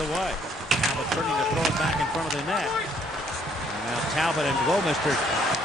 Talbot turning to throw it back in front of the net. And now Talbot and Bouwmeester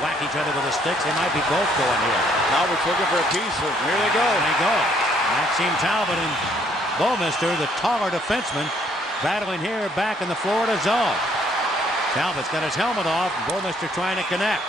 whack each other with the sticks. They might be both going here. Talbot's looking for a piece. So here they go. There they go. Maxime Talbot and Bouwmeester, the taller defenseman, battling here back in the Florida zone. Talbot's got his helmet off, and Bouwmeester trying to connect.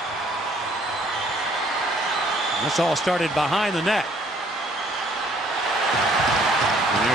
And this all started behind the net.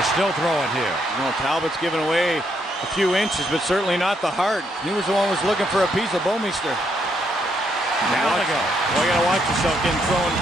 And they're still throwing here. No, Talbot's giving away a few inches, but certainly not the heart. He was the one who was looking for a piece of Bouwmeester. Down they go. Well, you got to watch yourself getting thrown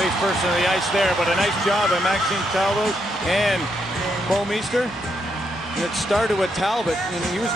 face first into the ice there, but a nice job by Maxime Talbot and Bouwmeester. It started with Talbot, and he was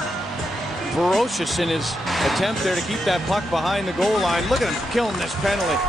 ferocious in his attempt there to keep that puck behind the goal line. Look at him killing this penalty.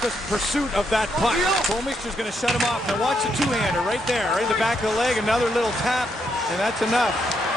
Just pursuit of that puck. Bouwmeester's going to shut him off. Now watch the two-hander right there, right in the back of the leg. Another little tap, and that's enough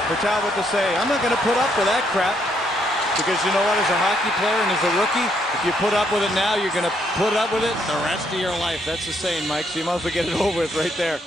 for Talbot to say, I'm not going to put up with that crap. Because you know what, as a hockey player and as a rookie, if you put up with it now, you're going to put up with it the rest of your life. That's the saying, Mike. So you might as well get it over with right there.